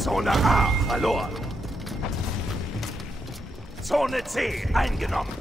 Zone A verloren. Zone C eingenommen.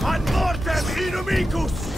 Ad mortem inimicus!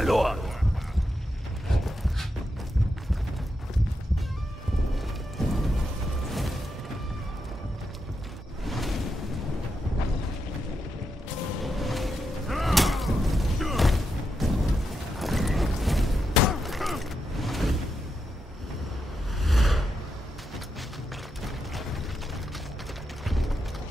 verloren.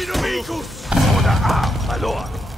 Inumikus! Oder A verloren!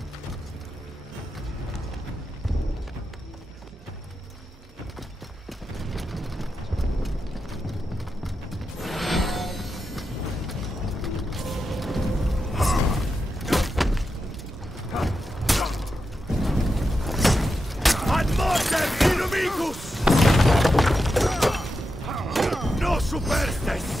this?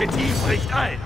Exekutiv bricht ein!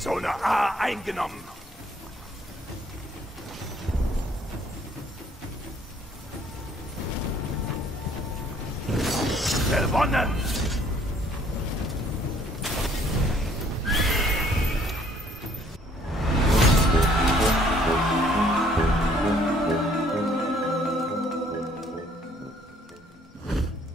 Zone A eingenommen! Gewonnen!